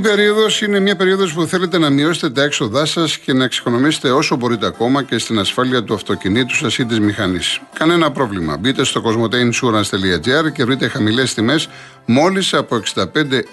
Αυτή η περίοδος είναι μια περίοδος που θέλετε να μειώσετε τα έξοδά σας και να εξοικονομήσετε όσο μπορείτε ακόμα και στην ασφάλεια του αυτοκινήτου σας ή της μηχανής. Κανένα πρόβλημα. Μπείτε στο cosmoteinsurance.gr και βρείτε χαμηλές τιμές μόλις από 65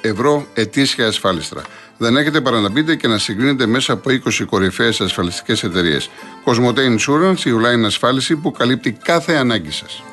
ευρώ ετήσια ασφάλιστρα. Δεν έχετε παρά να μπείτε και να συγκρίνετε μέσα από 20 κορυφαίες ασφαλιστικές εταιρείες. Cosmote Insurance, η online ασφάλιση που καλύπτει κάθε ανάγκη σας.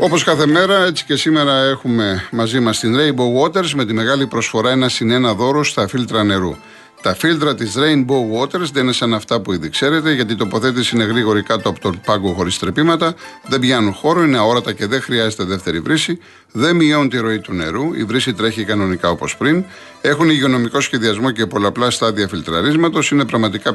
Όπως κάθε μέρα, έτσι και σήμερα έχουμε μαζί μας την Rainbow Waters με τη μεγάλη προσφορά ένα συν ένα δώρο στα φίλτρα νερού. Τα φίλτρα της Rainbow Waters δεν είναι σαν αυτά που ήδη ξέρετε, γιατί η τοποθέτηση είναι γρήγορη κάτω από τον πάγκο χωρίς τρεπήματα, δεν πιάνουν χώρο, είναι αόρατα και δεν χρειάζεται δεύτερη βρύση, δεν μειώνουν τη ροή του νερού, η βρύση τρέχει κανονικά όπως πριν, έχουν υγειονομικό σχεδιασμό και πολλαπλά στάδια φιλτραρίσματος, είναι πραγματικά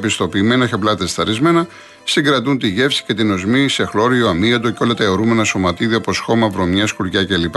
πιστοποιημένα και απλά τεσταρισμένα, συγκρατούν τη γεύση και την οσμή σε χλώριο, αμύαντο και όλα τα αιωρούμενα σωματίδια όπως χώμα, βρωμιά, σκουριά κλπ.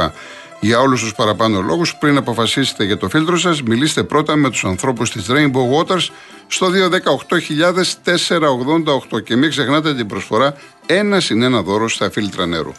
Για όλους τους παραπάνω λόγους, πριν αποφασίσετε για το φίλτρο σας, μιλήστε πρώτα με τους ανθρώπους της Rainbow Waters στο 218.488 και μην ξεχνάτε την προσφορά ένα συν ένα δώρο στα φίλτρα νερού.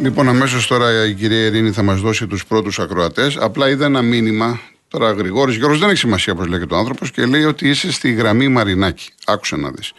Λοιπόν, αμέσως τώρα η κυρία Ειρήνη θα μας δώσει τους πρώτους ακροατές. Απλά είδα ένα μήνυμα Τώρα Γρηγόρης Γιώργος δεν έχει σημασία όπω λέγεται ο άνθρωπος και λέει ότι είσαι στη γραμμή Μαρινάκη. Άκουσε να δεις.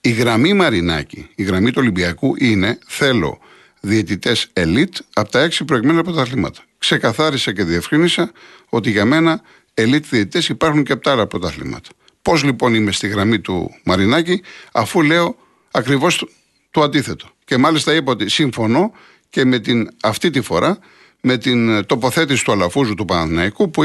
Η γραμμή Μαρινάκη, η γραμμή του Ολυμπιακού είναι θέλω διαιτητές ελίτ από τα έξι προηγμένα πρωταθλήματα. Ξεκαθάρισα και διευκρίνησα ότι για μένα ελίτ διαιτητές υπάρχουν και από τα άλλα πρωταθλήματα. Πώς λοιπόν είμαι στη γραμμή του Μαρινάκη, αφού λέω ακριβώς το, το αντίθετο. Και μάλιστα είπα ότι συμφωνώ και με την αυτή τη φορά με την τοποθέτηση του Αλαφούζου του Παναθηναϊκού που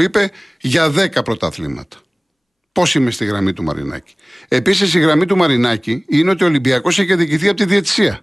είπε για 10 πρωταθλήματα. Πώς είμαι στη γραμμή του Μαρινάκη. Επίσης, η γραμμή του Μαρινάκη είναι ότι ο Ολυμπιακός έχει αδικηθεί από τη διαιτησία.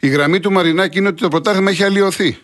Η γραμμή του Μαρινάκη είναι ότι το πρωτάθλημα έχει αλλοιωθεί.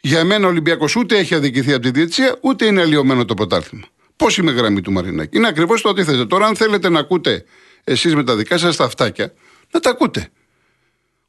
Για μένα ο Ολυμπιακός ούτε έχει αδικηθεί από τη διαιτησία, ούτε είναι αλλοιωμένο το πρωτάθλημα. Πώς είμαι γραμμή του Μαρινάκη. Είναι ακριβώς το αντίθετο. Τώρα, αν θέλετε να ακούτε εσείς με τα δικά σας τα αυτάκια, να τα ακούτε.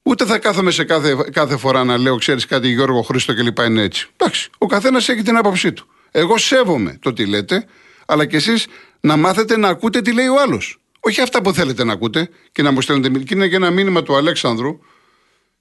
Ούτε θα κάθομαι σε κάθε, κάθε φορά να λέω, ξέρεις κάτι, Γιώργο Χρήστο κλπ. Είναι έτσι. Εντάξει, ο καθένας έχει την άποψή του. Εγώ σέβομαι το τι λέτε, αλλά κι εσείς να μάθετε να ακούτε τι λέει ο άλλος. Όχι αυτά που θέλετε να ακούτε και να μου στέλνετε. Και είναι και ένα μήνυμα του Αλέξανδρου.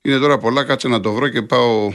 Είναι τώρα πολλά, κάτσε να το βρω και πάω.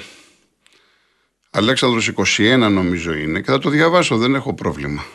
Αλέξανδρος 21 νομίζω είναι και θα το διαβάσω, δεν έχω πρόβλημα.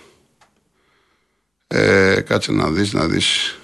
Ε, κάτσε να δεις, να δεις.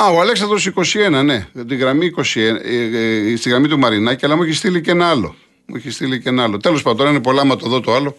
Α, ο Αλέξανδρος 21, ναι. Τη γραμμή 21, ε, ε, στη γραμμή του Μαρινάκη, αλλά μου έχει στείλει και ένα άλλο. Μου έχει στείλει και ένα άλλο. Τέλος πάντων, είναι πολλά, μα το δω το άλλο.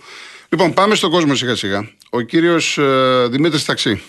Λοιπόν, πάμε στον κόσμο σιγά σιγά. Ο κύριος ε, Δημήτρης Ταξί.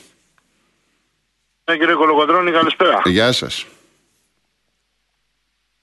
Ναι, κύριε Κολοκοντρόνη, καλησπέρα. Γεια σας.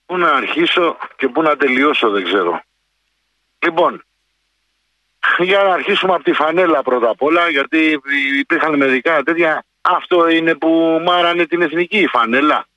Πού να αρχίσω και πού να τελειώσω, δεν ξέρω. Λοιπόν, για να αρχίσουμε από τη φανέλα πρώτα απ' όλα, γιατί υπήρχαν μερικά τέτοια αυτό είναι που μάρανε την εθνική φανέλα.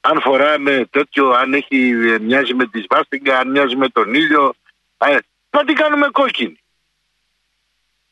Αν φοράμε τέτοιο, αν έχει, μοιάζει με τη σβάστιγκα, αν μοιάζει με τον ήλιο. Ε, να την κάνουμε κόκκινη.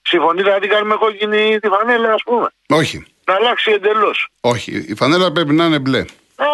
Συμφωνείτε να την κάνουμε κόκκινη τη φανέλα, ας πούμε. Όχι. Να αλλάξει εντελώς. Όχι. Η φανέλα πρέπει να είναι μπλε. Α,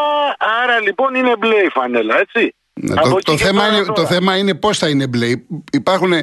άρα λοιπόν είναι μπλε η φανέλα, έτσι. Ναι, το, το, θέμα είναι, το θέμα είναι πώς θα είναι μπλε. Υπάρχουν ε,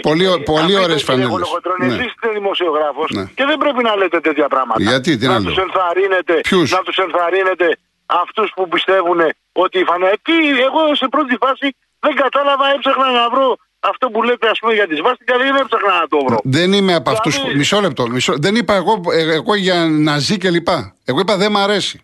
πολύ, ε, πολύ ωραίες φανέλες. Ναι. Εσείς είστε δημοσιογράφος ναι. και δεν πρέπει να λέτε τέτοια πράγματα. Γιατί, τι να, να τους ενθαρρύνετε, να τους ενθαρρύνετε αυτούς που πιστεύουν ότι η φανέλα. Τι, εγώ σε πρώτη φάση δεν κατάλαβα, έψαχνα να βρω αυτό που λέτε ας πούμε για τη σβάστηκα δεν έψαχνα να το βρω. Δεν είμαι από αυτούς. Δηλαδή... Μισό λεπτό. Μισό... Δεν είπα εγώ, ε, εγώ για να ζει κλπ. Εγώ είπα δεν μ' αρέσει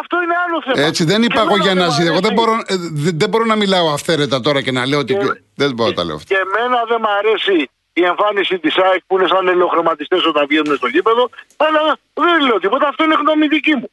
αυτό είναι άλλο θέμα. Έτσι, δεν είπα εγώ για να ζει. Εγώ δεν μπορώ, ε, δεν μπορώ να μιλάω αυθαίρετα τώρα και να λέω ότι. δεν μπορώ να τα λέω αυτά. Και εμένα δεν μου αρέσει η εμφάνιση της ΑΕΚ που είναι σαν ελαιοχρηματιστέ όταν βγαίνουν στο γήπεδο. Αλλά δεν λέω τίποτα. Αυτό είναι γνώμη δική μου.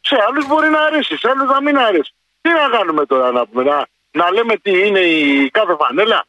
Σε άλλους μπορεί να αρέσει, σε άλλους να μην αρέσει. Τι να κάνουμε τώρα να πούμε, να, να λέμε τι είναι η κάθε φανέλα;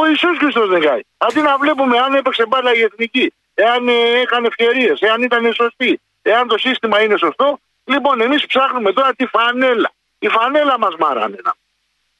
Ο Ιησούς Χριστός δεν κάνει. Αντί να βλέπουμε αν έπαιξε μπάλα η εθνική, εάν ε, έκανε ευκαιρίες, εάν ήταν σωστή, εάν το σύστημα είναι σωστό, Λοιπόν, εμείς ψάχνουμε τώρα τη φανέλα. Η φανέλα μας μάρανε.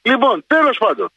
Λοιπόν, τέλος πάντων,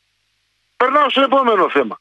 περνάω στο επόμενο θέμα.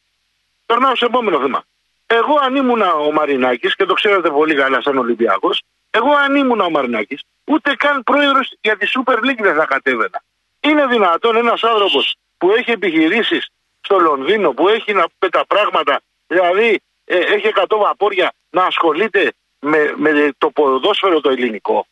Περνάω στο επόμενο θέμα. Εγώ αν ήμουν ο Μαρινάκης, και το ξέρετε πολύ καλά σαν Ολυμπιακός, εγώ αν ήμουν ο Μαρινάκης, ούτε καν πρόεδρος για τη Super League δεν θα κατέβαινα. Είναι δυνατόν ένας άνθρωπος που έχει επιχειρήσεις στο Λονδίνο, που έχει να πει τα πράγματα Δηλαδή ε, έχει 100 βαπόρια να ασχολείται με, με το ποδόσφαιρο το ελληνικό.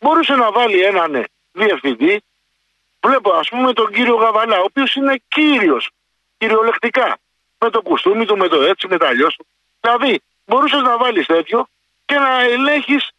Μπορούσε να βάλει έναν διευθυντή. Βλέπω ας πούμε τον κύριο Γαβαλά, ο οποίος είναι κύριος, κυριολεκτικά. Με το κουστούμι του, με το έτσι, με τα αλλιώς. Δηλαδή, μπορούσες να βάλεις τέτοιο και να ελέγχεις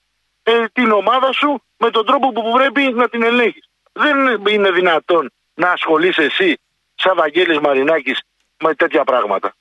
ε, την ομάδα σου με τον τρόπο που πρέπει να την ελέγχεις. Δεν είναι δυνατόν να ασχολείσαι εσύ, σαν Βαγγέλης Μαρινάκης, με τέτοια πράγματα.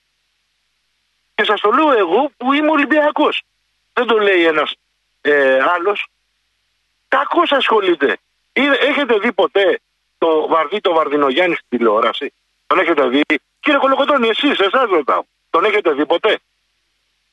Και σας το λέω εγώ που είμαι Ολυμπιακός. Δεν το λέει ένας ε, άλλος. Κακώς ασχολείται. Έχετε δει ποτέ το Βαρδί το Βαρδινογιάννη στην τηλεόραση; Τον έχετε δει; Κύριε Κολοκοτώνη, εσείς, εσάς ρωτάω. Τον έχετε δει ποτέ;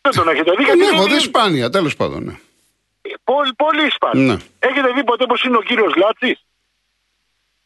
Δεν τον έχετε δει. Ναι, έχω δει σπάνια, τέλος πάντων. Ναι. Πολύ, πολύ σπάνια. Ναι. Έχετε δει ποτέ πώ είναι ο κύριος Λάτσης;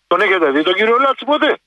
Τον έχετε δει τον κύριο Λάτσης ποτέ;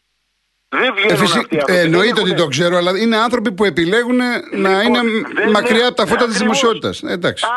Δεν βγαίνουν ε, αυτοί ε, Εννοείται ότι το ξέρω, αλλά είναι άνθρωποι που επιλέγουν να λοιπόν, είναι μακριά από τα φώτα της δημοσιότητας.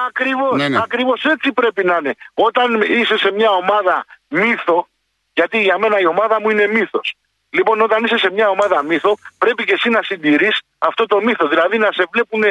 Ακριβώ. Ναι, ναι. Ακριβώς έτσι πρέπει να είναι. Όταν είσαι σε μια ομάδα μύθο, γιατί για μένα η ομάδα μου είναι μύθος. Λοιπόν, όταν είσαι σε μια ομάδα μύθο, πρέπει και εσύ να συντηρείς αυτό το μύθο. Δηλαδή να σε βλέπουν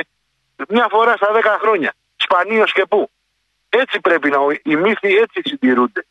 μια φορά στα 10 χρόνια. Σπανίως και πού. Έτσι πρέπει να. Οι μύθοι έτσι συντηρούνται.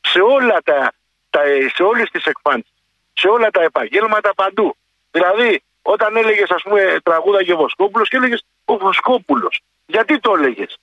Σε, όλα τα, τα, σε όλες τις εκφάνσεις σε όλα τα επαγγέλματα παντού. Δηλαδή, όταν έλεγες, ας πούμε, τραγούδα και Βοσκόπουλος και έλεγες Ο Βοσκόπουλος. Γιατί το έλεγες;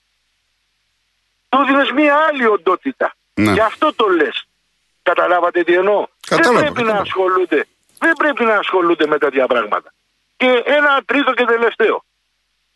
Του δίνεις μία άλλη οντότητα. Ναι. Γι' αυτό το λες. Καταλάβατε τι εννοώ; Κατάλαβα, δεν πρέπει να ασχολούνται. Δεν πρέπει να ασχολούνται με τέτοια πράγματα. Και ένα τρίτο και τελευταίο.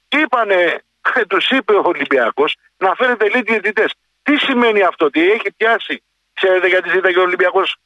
Είπανε, τους είπε ο Ολυμπιακός να φέρετε λίγοι διαιτητές. Τι σημαίνει αυτό, ότι έχει πιάσει. Ξέρετε γιατί ζήταγε ο Ολυμπιακός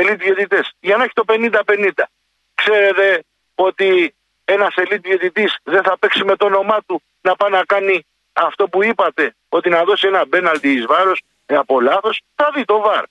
ελίτ διαιτητές. Για να έχει το 50-50. Ξέρετε ότι ένας ελίτ διαιτητής δεν θα παίξει με το όνομά του να πάει να κάνει αυτό που είπατε, ότι να δώσει ένα μπέναλτι εις βάρος από λάθος, θα δει το βάρ.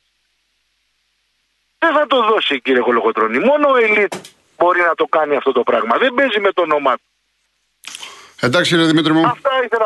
Δεν θα το δώσει κύριε Κολοκοτρόνη. Μόνο ο ελίτ μπορεί να το κάνει αυτό το πράγμα. Δεν παίζει με το όνομά του. Εντάξει κύριε Δημήτρη μου.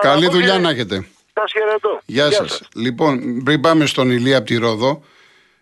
Καλή δουλειά να έχετε. Σας χαιρετώ. Γεια, Γεια σας. Λοιπόν, πριν πάμε στον Ηλία από τη Ρόδο,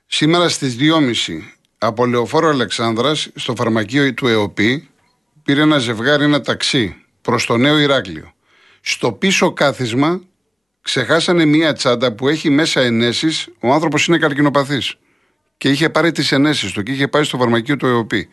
Σήμερα στις 2.30 από Λεωφόρο Αλεξάνδρας στο φαρμακείο του ΕΟΠΗ πήρε ένα ζευγάρι ένα ταξί προς το νέο Ηράκλειο. Στο πίσω κάθισμα ξεχάσανε μία τσάντα που έχει μέσα ενέσεις, ο άνθρωπος είναι καρκινοπαθής και είχε πάρει τις ενέσεις του και είχε πάει στο φαρμακείο του ΕΟΠΗ.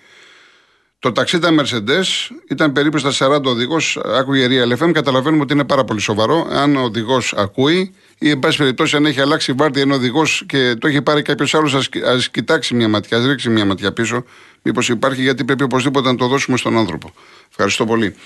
Το ταξί ήταν Mercedes, ήταν περίπου στα 40 οδηγός, άκουγε Real FM. Καταλαβαίνουμε ότι είναι πάρα πολύ σοβαρό. Αν ο οδηγός ακούει, ή εν πάση περιπτώσει αν έχει αλλάξει βάρδια ένα οδηγός και το έχει πάρει κάποιος άλλος, ας κοιτάξει μια ματιά, ας ρίξει μια ματιά πίσω, μήπως υπάρχει, γιατί πρέπει οπωσδήποτε να το δώσουμε στον άνθρωπο. Ευχαριστώ πολύ.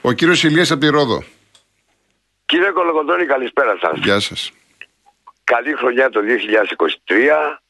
Ο κύριος Ηλίας από τη Ρόδο. Κύριε Κολογοντώνη, καλησπέρα σας. Γεια σας. Καλή χρονιά το 2023.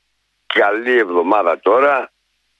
Καλή εβδομάδα τώρα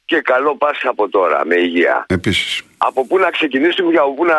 και καλό Πάσχα από τώρα με υγεία. Επίσης. Από πού να ξεκινήσουμε και από πού να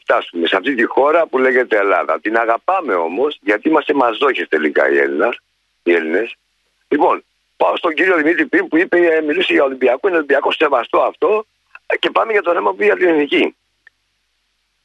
φτάσουμε σε αυτή τη χώρα που λέγεται Ελλάδα. Την αγαπάμε όμως γιατί είμαστε μαζόχες τελικά οι Έλληνες. Οι Έλληνες. Λοιπόν, πάω στον κύριο Δημήτρη Πιν που είπε, ε, μιλούσε για Ολυμπιακό, είναι Ολυμπιακός σεβαστό αυτό και πάμε για το θέμα που για την εθνική.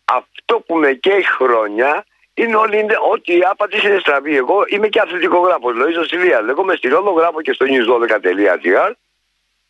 Αυτό που με καίει χρόνια είναι όλοι είναι ότι η άπατη είναι στραβή. Εγώ είμαι και αθλητικογράφος, Λοίζο Σιλία. Λέγομαι στη Ρόδο, γράφω και στο news12.gr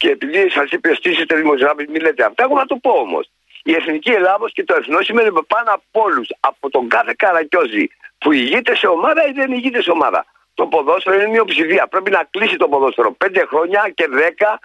και επειδή σας είπε εσείς είστε δημοσιογράφοι, μην λέτε αυτά, εγώ να το πω όμως. Η εθνική Ελλάδος και το εθνό σημαίνει πάνω από όλους, από τον κάθε καρακιόζη που ηγείται σε ομάδα ή δεν ηγείται σε ομάδα. Το ποδόσφαιρο είναι μειοψηφία. Πρέπει να κλείσει το ποδόσφαιρο. Πέντε χρόνια και δέκα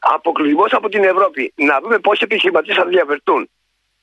αποκλεισμός από την Ευρώπη. Να δούμε πόσοι επιχειρηματίες θα διαφερθούν.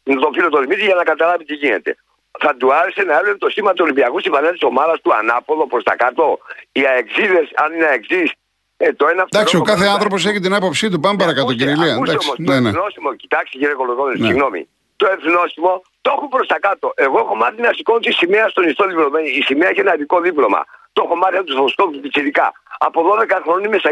Με τον φίλο του Δημήτρη για να καταλάβει τι γίνεται. Θα του άρεσε να έβλεπε το σήμα του Ολυμπιακού στην πανέλα της ομάδας του ανάποδο προς τα κάτω. Οι αεξίδες, αν είναι αεξίδες, ε, το ένα Εντάξει, ο κάθε άνθρωπος έχει την άποψή του. Πάμε παρακάτω, κύριε Λία. Εντάξει, ναι, ναι. Το εθνόσημο, κοιτάξτε κύριε Κολογόνη, ναι. συγγνώμη. Το εθνόσημο το έχω προς τα κάτω. Εγώ έχω μάθει να σηκώνω τη σημαία στον ιστό δίπλωμα. Η σημαία έχει ένα ειδικό δίπλωμα. Το έχω μάθει από τους βοσκόπους πιτσιδικά. Από 12 χρόνια είμαι στα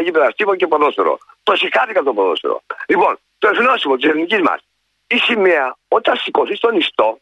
γήπεδα στίβο και ποδόσφαιρο. Το σηκάθηκα το ποδόσφαιρο. Λοιπόν, το εθνόσημο της εθνικής μας. Η σημαία όταν σηκωθεί στον ιστό,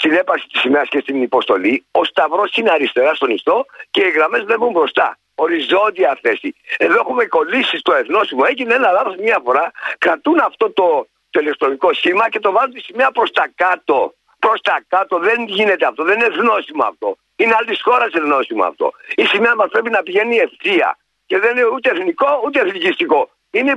στην έπαρξη της σημαίας και στην υποστολή, ο σταυρός είναι αριστερά στον ιστό και οι γραμμές βλέπουν μπροστά οριζόντια θέση. Εδώ έχουμε κολλήσεις στο εθνόσημο. Έγινε ένα λάθος μια φορά. Κρατούν αυτό το, το ηλεκτρονικό σχήμα και το βάζουν τη σημαία προς τα κάτω. Προς τα κάτω δεν γίνεται αυτό. Δεν είναι εθνόσημο αυτό. Είναι άλλη χώρα εθνόσημο αυτό. Η σημαία μας πρέπει να πηγαίνει ευθεία. Και δεν είναι ούτε εθνικό ούτε εθνικιστικό. Είναι η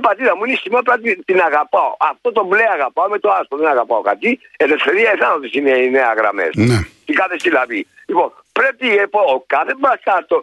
πατρίδα μου, είναι η σημαία πρέπει την αγαπάω. Αυτό το μπλε αγαπάω με το άσπρο, δεν αγαπάω κάτι. Ελευθερία εθάνωτη είναι οι νέα γραμμές. Ναι. Την κάθε συλλαβή. Λοιπόν, πρέπει η ΕΠΟ, ο κάθε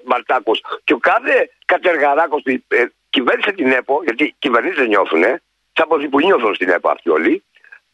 Μαρτάκο και ο κάθε κατεργαράκος που ε, κυβέρνησε την ΕΠΟ, γιατί κυβερνήσεις δεν νιώθουν, σαν που νιώθουν στην ΕΠΟ αυτοί όλοι,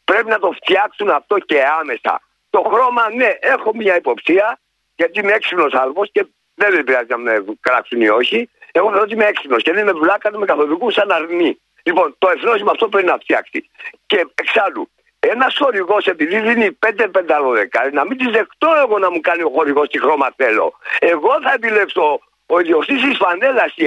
πρέπει να το φτιάξουν αυτό και άμεσα. Το χρώμα, ναι, έχω μια υποψία, γιατί είμαι έξυπνος άνθρωπος και δεν πειράζει να με κράξουν ή όχι. Εγώ θεωρώ ότι είμαι έξυπνος και δεν είμαι βλάκα, με καθοδικού σαν αρνή. Λοιπόν, το εθνόσημα αυτό πρέπει να φτιάξει. Και εξάλλου, ένα χορηγός επειδή δίνει 5 πενταλοδεκάρι, να μην τη δεχτώ εγώ να μου κάνει ο χορηγός τι χρώμα θέλω. Εγώ θα επιλέξω ο ιδιοκτήτης της φανέλας, η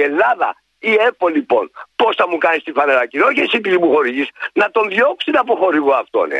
Ελλάδα, η ΕΠΟ λοιπόν, πώς θα μου κάνει τη φανέλα, και όχι εσύ επειδή μου χορηγείς, να τον διώξεις από χορηγό αυτόν. Ε.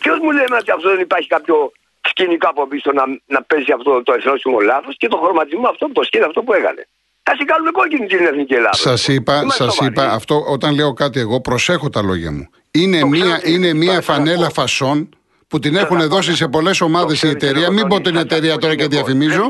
Ποιος μου λέει ότι αυτό δεν υπάρχει κάποιο σκηνικό από πίσω να, να παίζει αυτό το εθνόσημο λάθο και το χρωματισμό αυτό, το σκηνικό αυτό που έκανε. Α την κάνουμε κόκκινη την εθνική Ελλάδα. Σας είπα, σας είπα αυτό όταν λέω κάτι εγώ, προσέχω τα λόγια μου. Είναι μία, είναι μία φανέλα φασών που την έχουν δώσει σε πολλές ομάδες η εταιρεία. Μην πω την εταιρεία τώρα και διαφημίζω.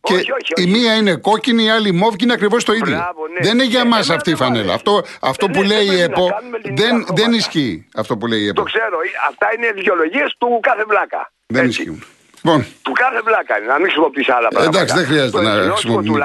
Και όχι, όχι, όχι. η μία είναι κόκκινη, η άλλη μόβ και είναι ακριβώς το ίδιο. Μπράβο, ναι. Δεν είναι για μας αυτή η φανέλα. Αυτό, αυτό που λέει η ΕΠΟ δεν, δεν ισχύει. Αυτό που λέει η ΕΠΟ. Το ξέρω. Αυτά είναι δικαιολογίες του κάθε βλάκα. Δεν Έτσι. ισχύουν. Λοιπόν. Του κάθε βλάκα είναι, να μην χρησιμοποιήσει άλλα πράγματα. Εντάξει, δεν χρειάζεται να χρησιμοποιήσουμε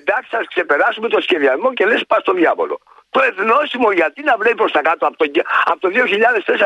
Εντάξει, θα ξεπεράσουμε το σχεδιασμό και λες πας στο διάβολο. Το εθνόσημο γιατί να βλέπει προς τα κάτω από το, από το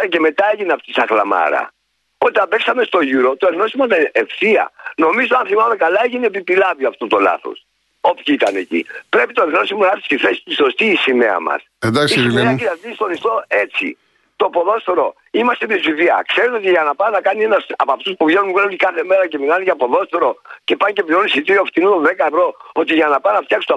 2004 και μετά έγινε αυτή η σαχλαμάρα. Όταν παίξαμε στο Euro, το εθνόσημο ήταν ευθεία. Νομίζω, αν θυμάμαι καλά, έγινε επιπυλάβει αυτό το λάθος. Όποιοι ήταν εκεί. Πρέπει το εθνόσημο να έρθει στη θέση τη σωστή η σημαία μας. Εντάξει, η σημαία και στον ιστό έτσι. Το ποδόσφαιρο είμαστε με ψηφία. Ξέρετε ότι για να πάει να κάνει ένας από αυτούς που βγαίνουν κάθε μέρα και μιλάνε για ποδόσφαιρο και πάει και πληρώνει εισιτήριο φτηνού 10 ευρώ, ότι για να πάει να φτιάξει τα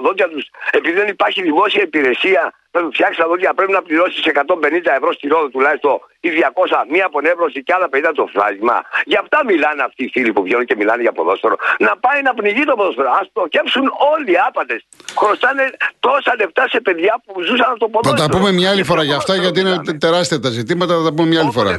δόντια τους, επειδή δεν υπάρχει δημόσια υπηρεσία, να του φτιάξεις τα δόντια πρέπει να πληρώσεις 150 ευρώ στη ρόδο τουλάχιστον ή 200, μία απονεύρωση και άλλα 50 το φράγμα. Γι' αυτά μιλάνε αυτοί οι φίλοι που βγαίνουν και μιλάνε για ποδόσφαιρο. Να πάει να πνιγεί το ποδόσφαιρο. Α το κέψουν όλοι οι άπαντε. Χρωστάνε τόσα λεφτά σε παιδιά που ζούσαν από το ποδόσφαιρο. Θα τα πούμε μια άλλη φορά για αυτά γιατί είναι τεράστια τα ζητήματα. Θα τα πούμε μια άλλη φορά.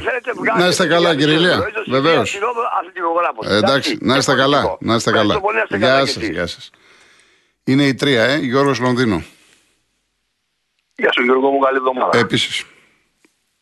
Να είστε καλά, κύριε Ηλία. Βεβαίως. Εντάξει, να είστε καλά. Να είστε καλά. Γεια σας, γεια σας. Είναι η τρία, ε, Γιώργος Λονδίνο. Γεια σου Γιώργο μου, καλή εβδομάδα. Επίσης.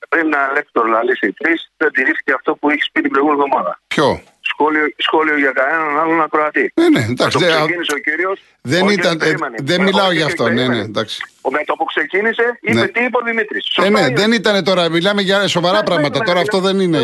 Πριν να λέξει το λαλήσει τρει, δεν τηρήθηκε αυτό που έχει πει την προηγούμενη εβδομάδα. Ποιο; Σχόλιο, σχόλιο για κανέναν άλλον ακροατή. Ναι, ναι, εντάξει. Το ξεκίνησε ο κύριος. Δεν, ήταν, ε, δεν μιλάω γι' αυτό. Ναι, ναι, εντάξει. Με το που ξεκίνησε, είπε ναι. τι είπε ο Δημήτρης. Ε, ναι, δεν ήταν τώρα, μιλάμε για σοβαρά ναι, πράγματα. Τώρα αυτό δεν είναι.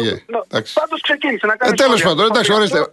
Πάντως ξεκίνησε να κάνει. Ε, Τέλος πάντων, εντάξει, ορίστε.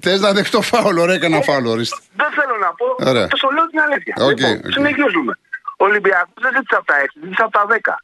Θε να δεχτώ φάουλο, ωραία, έκανα φάουλο, ορίστε. Δεν θέλω να πω. Θα σου λέω την αλήθεια. Λοιπόν, συνεχίζουμε. Ο Ολυμπιακό δεν ζήτησε από τα 6, ζήτησε από τα 10.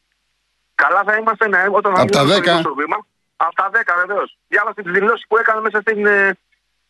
Καλά θα είμαστε να όταν από τα 10. Βήμα, από τα 10 βεβαίως. Διάβασε τις δηλώσεις που έκανε μέσα στην, ε,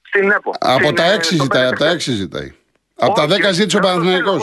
στην ΕΠΟ. Από στην, τα 6 ε, ζητάει. Από τα 6 ζητάει. Από τα 10 ζήτησε ο Παναθυναϊκό.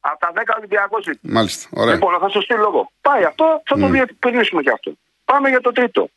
Από τα 10 Ολυμπιακός ζήτησε. Μάλιστα. Ωραία. Λοιπόν, θα σου στείλω λόγο. Πάει αυτό, θα το mm. διευκρινίσουμε και αυτό. Πάμε για το τρίτο.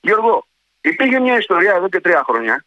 Γιώργο, υπήρχε μια ιστορία εδώ και τρία χρόνια.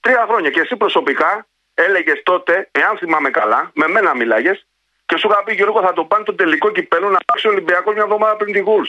Τρία χρόνια και εσύ προσωπικά έλεγες τότε, εάν θυμάμαι καλά, με μένα μιλάγες, και σου είχα πει Γιώργο θα το πάνε το τελικό κυπέλο να παίξει ο Ολυμπιακός μια εβδομάδα πριν τη Γούλ.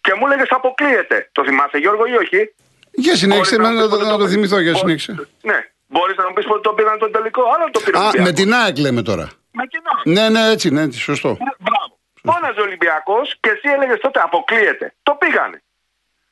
Και μου έλεγες αποκλείεται. Το θυμάσαι Γιώργο ή όχι; Για συνέχισε, να, να, να, το θυμηθώ, για συνέχισε. Ναι. Μπορείς να μου πεις πότε το πήραν το τελικό, αλλά το πήραν. Α, με την ΑΕΚ λέμε τώρα. Με την ΑΕΚ. Ναι, ναι, έτσι, ναι, έτσι, σωστό. Ναι, μπράβο. Φώναζε ο Ολυμπιακός και εσύ έλεγες τότε αποκλείεται. Το πήγανε.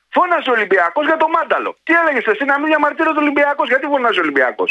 Φώναζε ο Ολυμπιακός για το μάνταλο. Τι έλεγες εσύ να μην διαμαρτύρω ο Ολυμπιακός, γιατί φώναζε ο Ολυμπιακός;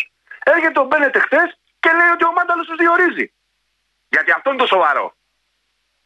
Έρχεται ο Μπένετ χθε και λέει ότι ο μάνταλος τους διορίζει. Γιατί αυτό είναι το σοβαρό.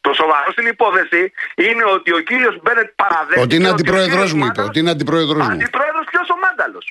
Το σοβαρό στην υπόθεση είναι ότι ο κύριος Μπένετ παραδέχεται. Ότι είναι αντιπρόεδρος μου, είπε. Ότι είναι αντιπρόεδρος μου. Αντιπρόεδρος ποιο ο Μάνταλος.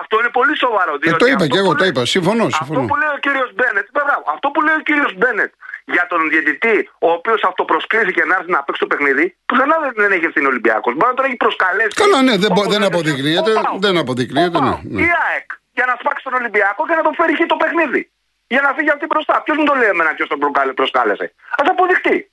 Αυτό είναι πολύ σοβαρό. Ε, το είπα και εγώ, το είπα. Συμφωνώ, συμφωνώ. Αυτό που λέει ο κύριος Μπένετ, αυτό που λέει ο κύριος Μπένετ για τον διαιτητή, ο οποίος αυτοπροσκλήθηκε να έρθει να παίξει το παιχνίδι, πουθενά δεν έχει ευθύνη Ολυμπιακός. Μπορεί να τον έχει προσκαλέσει. Καλά, ναι, δεν, δεν αποδεικνύεται. Δεν αποδεικνύεται. Ναι, ναι. Η ΑΕΚ για να σπάξει τον Ολυμπιακό και να τον φέρει εκεί το παιχνίδι για να φύγει αυτή μπροστά. Ποιος μου το λέει εμένα ποιος τον προσκάλεσε. Α αποδειχτεί.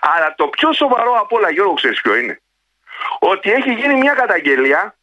Αλλά το πιο σοβαρό από όλα, Γιώργο, ξέρεις ποιο είναι; Ότι έχει γίνει μια καταγγελία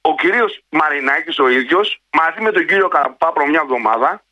ο κύριος Μαρινάκης ο ίδιος μαζί με τον κύριο Καραπάπρο μια εβδομάδα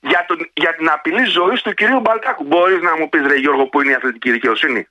για, τον, για την απειλή ζωής του κυρίου Μπαλκάκου. Μπορείς να μου πεις, Ρε Γιώργο, που είναι η αθλητική δικαιοσύνη;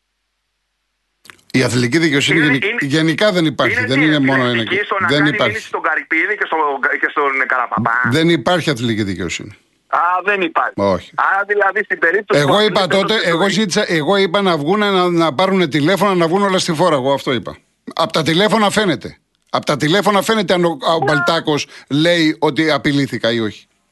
Η αθλητική δικαιοσύνη είναι, είναι, γενικά δεν υπάρχει. Είναι δεν είναι μόνο ένα. Δεν υπάρχει. Στον Καρυπίδη και, στο, και στον Καραπαπά. Δεν υπάρχει αθλητική δικαιοσύνη. Α, δεν υπάρχει. Όχι. Άρα δηλαδή στην περίπτωση. Εγώ που είπα αφήνεται τότε, το εγώ, ζωή- ζήτησα, εγώ είπα να βγουν να, να πάρουν τηλέφωνα να βγουν όλα στη φόρα. Εγώ αυτό είπα. Από τα τηλέφωνα φαίνεται. Από τα τηλέφωνα φαίνεται αν ο, ο Μπαλτάκος λέει ότι απειλήθηκα ή όχι.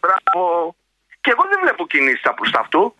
Μπράβο. Και εγώ δεν βλέπω κινήσεις από αυτού.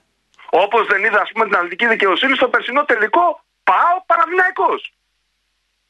Όπως δεν είδα, ας πούμε, την αθλητική δικαιοσύνη στο περσινό τελικό. Πάω Παναθυναϊκό.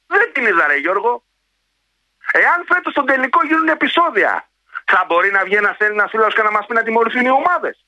Δεν την είδα, ρε Γιώργο. Εάν φέτος στον τελικό γίνουν επεισόδια, θα μπορεί να βγει ένας Έλληνας φίλος και να μας πει να τιμωρηθούν οι ομάδες.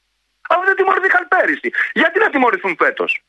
Αφού δεν τιμωρηθήκαν πέρυσι. Γιατί να τιμωρηθούν φέτος;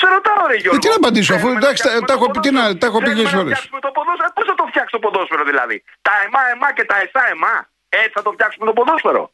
Σε ρωτάω, ρε Γιώργο. Ε, τι να απαντήσω, αφού Θέλουμε να εντάξει, τα- φτιάξουμε τα το έχω πει, τι να- ποδόσφαιρο. τα έχω πει Θέλουμε χίλιες να φορές. φτιάξουμε το ποδόσφαιρο. Πώς θα το φτιάξει το ποδόσφαιρο δηλαδή; Τα εμά εμά και τα εσά εμά. Έτσι θα το φτιάξουμε το ποδόσφαιρο.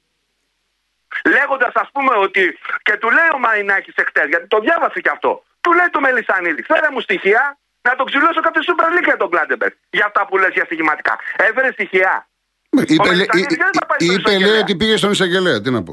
Λέγοντας, ας πούμε, ότι. Και του λέει ο Μαρινάκης εχθές, γιατί το διάβασε και αυτό. Του λέει το Μελισανίδη, φέρε μου στοιχεία να το ξυλώσω κάποια Super League για τον Κλάντεμπερ. Για αυτά που λες για στοιχηματικά. Έφερε στοιχεία. Είπε, λέει- Μελισσανίδης δεν θα πάει στο είπε λέει εισαγγελέα. ότι πήγε στον εισαγγελέα. Τι να πω.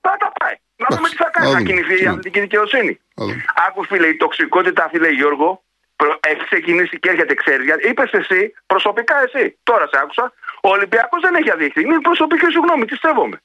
Θα τα πάει. Να δούμε τι θα κάνει, να να δούμε. κινηθεί η Ναι. αθλητική δικαιοσύνη. Θα δούμε. Άκου φίλε, η τοξικότητα, φίλε Γιώργο, προ- έχει ξεκινήσει και έρχεται, ξέρεις. Είπες εσύ, προσωπικά εσύ, τώρα σε άκουσα, ο Ολυμπιακός δεν έχει αδείχθει. Είναι η προσωπική σου γνώμη, τι σέβομαι.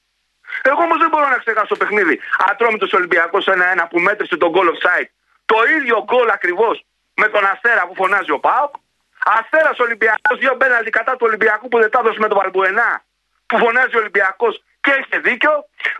Εγώ όμως δεν μπορώ να ξεχάσω το παιχνίδι. Ατρόμητο Ολυμπιακός 1-1 που μέτρησε τον goal offside. Το ίδιο γκολ ακριβώς με τον Αστέρα που φωνάζει ο Πάοκ. Αστέρας Ολυμπιακός, δύο μπέναλτι κατά του Ολυμπιακού που δεν τα έδωσε με τον Βαλμπουενά που φωνάζει ο Ολυμπιακός και έχει δίκιο.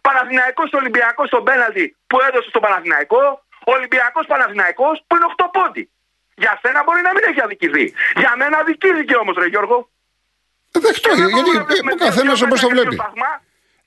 Παναθηναϊκός Ολυμπιακός στον πέναλτι που έδωσε στον Παναθηναϊκό. Ολυμπιακός Παναθηναϊκός που είναι 8 πόντι. Για σένα μπορεί να μην έχει αδικηθεί. Για μένα αδικήθηκε όμως, Ρε Γιώργο. Ε, Δεχτώ, Και δεν γιατί μπορούμε να βλέπουμε ο καθένας δύο όπως το μέτρα και βλέπει. δύο σταθμά.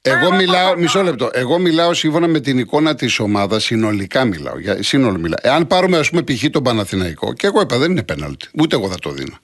Εγώ Ένα μιλάω, σταθμά. μισό λεπτό. Εγώ μιλάω σύμφωνα με την εικόνα της ομάδας, συνολικά μιλάω. Για, σύνολο μιλάω. Εάν πάρουμε, ας πούμε, π.χ. τον Παναθηναϊκό, και εγώ είπα δεν είναι πέναλτι. Ούτε εγώ θα το δίνω.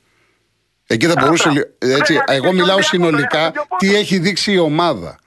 Εκεί θα μπορούσε. Άρα, λι- Έτσι, δεν εγώ έχει μιλάω δίκιο, δεν συνολικά έχει δίκιο τι πόντο. έχει δείξει η ομάδα.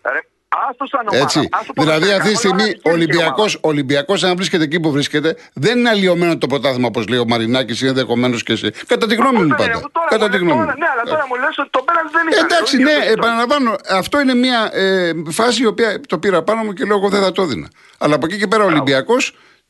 Ρε, άστο σαν ομάδα, Έτσι. άστο Δηλαδή, ποδοσφαιρικά, αυτή τη όλα στιγμή αδικήθηκε ο η Ολυμπιακό, ομάδα. Ολυμπιακός, αν βρίσκεται εκεί που βρίσκεται, δεν είναι αλλοιωμένο το πρωτάθλημα όπως λέει ο Μαρινάκης ή ενδεχομένως και εσύ. Κατά τη γνώμη μου Αυτό πάντα. είναι, τώρα Κατά μου τη λες γνώμη τώρα, μου. Ναι, αλλά τώρα μου λες ότι το πέναλτι δεν Ε, ήταν. εντάξει, Το ίδιο ναι, το ιστορικό. επαναλαμβάνω. Αυτό είναι μια ε, φάση η οποία το πήρα πάνω μου και λέω εγώ δεν θα το έδινα. Αλλά από εκεί και πέρα ο Ολυμπιακός,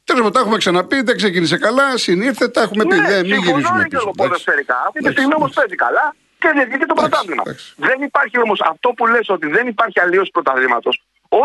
τέλος πάντων, τα έχουμε ξαναπεί, δεν ξεκίνησε καλά, συνήρθε, τα έχουμε πει. Ναι, δεν, μην συμφωνώ, γυρίσουμε ρε, πίσω. Γιώργο, εντάξει. ποδοσφαιρικά. Αυτή τη Εντάξει, στιγμή όμως εντάξει. παίζει καλά και διεκδικεί το Εντάξει, πρωτάθλημα. εντάξει. Δεν υπάρχει όμως αυτό που λες ότι δεν υπάρχει αλλίωση πρωταθλήματος.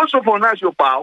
Όσο φωνάζει ο Πάο,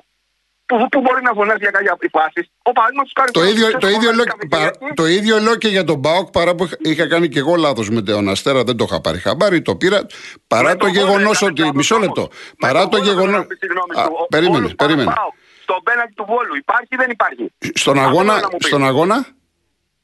που, που μπορεί να φωνάζει για κάποια φάση, ο παραδείγματο χάρη. Το που ίδιο, ξέρεις, το, ίδιο φωνάζει λέω, κάθε πα- Κυριακή, το ίδιο λέω και για τον Μπάουκ παρά που είχα- είχα κάνει και εγώ λάθος με τον Αστέρα, δεν το είχα πάρει χαμπάρι, το πήρα. Παρά με το τον γεγονός Βόλο ότι. έκανε Μισό λάθος λεπτό. όμως. Με Παρά τον το Βόλο γεγονό. θέλω να πει τη γνώμη σου. Ο- Περίμενε, όλους πάνω περίμενε. πάω. Στον πέναλτι του Βόλου υπάρχει ή δεν υπάρχει; Στον Αυτό αγώνα, θέλω να μου πεις. στον αγώνα;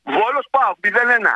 Βόλος πάω, 0-1.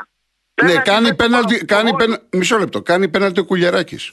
Ναι, Πέναλτι κάνει δεν πέναλτι. πάω. Κάνει Βόλος. πένα- μισό λεπτό. Κάνει πέναλτι ο Κουλιαράκης.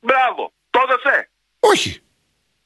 Μπράβο, το έδωσε. Όχι.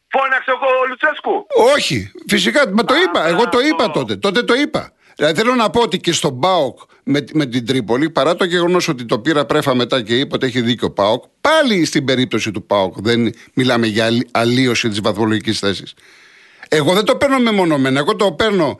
Φώναξε ο ο Λουτσέσκου. Όχι, φυσικά, μα το είπα. Εγώ το είπα τότε. Τότε το είπα. Δηλαδή θέλω να πω ότι και στον Πάοκ με, με την Τρίπολη, παρά το γεγονός ότι το πήρα πρέφα μετά και είπε ότι έχει δίκιο ο Πάοκ, πάλι στην περίπτωση του Πάοκ δεν μιλάμε για αλλη- αλλίωση της βαθμολογικής θέσης. Εγώ δεν το παίρνω μεμονωμένα. Εγώ το παίρνω,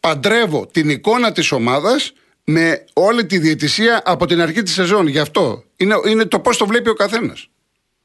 παντρεύω την εικόνα της ομάδας με όλη τη διαιτησία από την αρχή της σεζόν. Γι' αυτό. Είναι, είναι το πώς το βλέπει ο καθένας.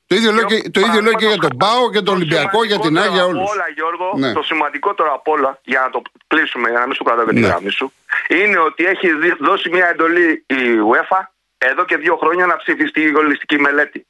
Το ίδιο λέω και, το ίδιο λέω και για τον Πάο, για τον Ολυμπιακό, για την Άγια, όλους. όλα, Γιώργο, Ναι. το σημαντικότερο απ' όλα, για να το κλείσουμε, για να μην σου κρατάω και τη Ναι. γραμμή σου, είναι ότι έχει δι- δώσει μια εντολή η UEFA εδώ και δύο χρόνια να ψηφιστεί η ολιστική μελέτη.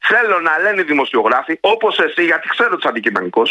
Θέλω να λένε οι δημοσιογράφοι, όπως εσύ, γιατί ξέρω του αντικειμενικού,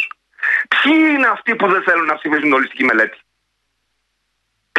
ποιοι είναι αυτοί που δεν θέλουν να ψηφίσουν την ολιστική μελέτη;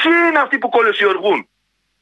Ποιοι είναι αυτοί που κολεσιοργούν,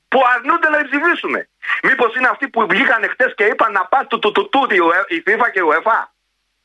που αρνούνται να την ψηφίσουν. Μήπως είναι αυτοί που βγήκαν χτες και είπαν να πας του του του του η ΟΕ- η FIFA και η UEFA;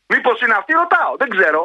Μήπως είναι αυτοί, ρωτάω, δεν ξέρω.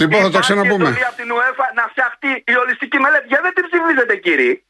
Λοιπόν, θα το Υπάρχει ξαναπούμε. εντολή από την UEFA να φτιαχτεί η ολιστική μελέτη. Γιατί δεν την ψηφίζετε, κύριε.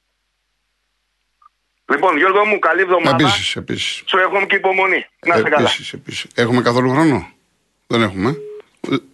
Λοιπόν, Γιώργο μου, καλή εβδομάδα. Επίσης, επίσης. Σου εύχομαι και υπομονή. Να είστε καλά. Επίσης, επίσης. Έχουμε καθόλου χρόνο; Δεν έχουμε.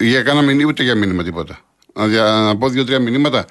Για κάνα μηνύμα, ούτε για μήνυμα τίποτα. Να, δια, να πω δύο-τρία μηνύματα.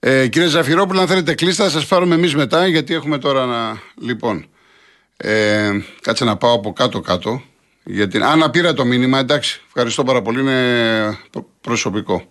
Ε, κύριε Ζαφυρόπουλο, αν θέλετε κλείστα, θα σας πάρουμε εμείς μετά, γιατί έχουμε τώρα να. Λοιπόν. Ε, κάτσε να πάω από κάτω-κάτω. Γιατί, αν να πήρα το μήνυμα, εντάξει. Ευχαριστώ πάρα πολύ. Είναι προ- προσωπικό.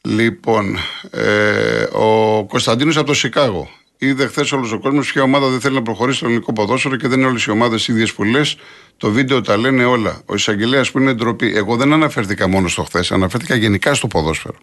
Λοιπόν, ε, ο Κωνσταντίνος από το Σικάγο. Είδε χθες όλος ο κόσμος ποια ομάδα δεν θέλει να προχωρήσει στο ελληνικό ποδόσφαιρο και δεν είναι όλες οι ομάδες ίδιες που λες. Το βίντεο τα λένε όλα. Ο εισαγγελέας που είναι ντροπή. Εγώ δεν αναφέρθηκα μόνο στο χθες, αναφέρθηκα γενικά στο ποδόσφαιρο.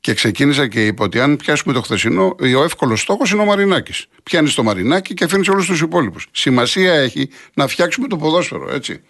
Και ξεκίνησα και είπα ότι αν πιάσουμε το χθεσινό, ο εύκολος στόχος είναι ο Μαρινάκης. Πιάνεις το Μαρινάκη και αφήνεις όλους τους υπόλοιπους. Σημασία έχει να φτιάξουμε το ποδόσφαιρο, έτσι.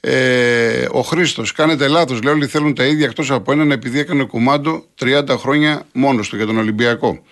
Ε, ο Χρήστος, κάνετε λάθος. Λέει όλοι θέλουν τα ίδια εκτός από έναν επειδή έκανε κουμάντο 30 χρόνια μόνος του για τον Ολυμπιακό.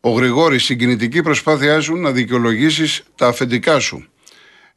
Ο Γρηγόρης, συγκινητική προσπάθειά σου να δικαιολογήσεις τα αφεντικά σου.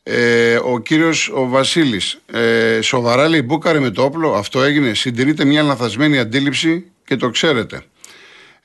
Ε, ο κύριος ο Βασίλης, ε, σοβαρά λέει μπούκαρε με το όπλο. Αυτό έγινε. Συντηρείται μια λαθασμένη αντίληψη και το ξέρετε.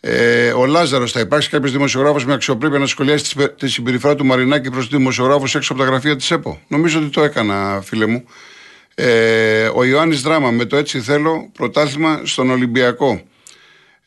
Ε, ο Λάζαρος, θα υπάρξει κάποιος δημοσιογράφος με αξιοπρέπεια να σχολιάσει τη συμπεριφορά του Μαρινάκη προς τους δημοσιογράφους έξω από τα γραφεία της ΕΠΟ; Νομίζω ότι το έκανα, φίλε μου. Ε, ο Ιωάννης Δράμα, με το έτσι θέλω πρωτάθλημα στον Ολυμπιακό.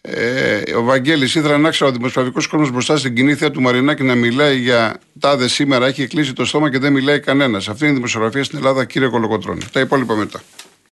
Ε, ο Βαγγέλης, ήθελα να ξέρω ο δημοσιογραφικός κόσμος μπροστά στην κοινή θέα του Μαρινάκη να μιλάει για τάδε σήμερα. Έχει κλείσει το στόμα και δεν μιλάει κανένας. Αυτή είναι η δημοσιογραφία στην Ελλάδα, κύριε Κολοκοτρόνη. Τα υπόλοιπα μετά.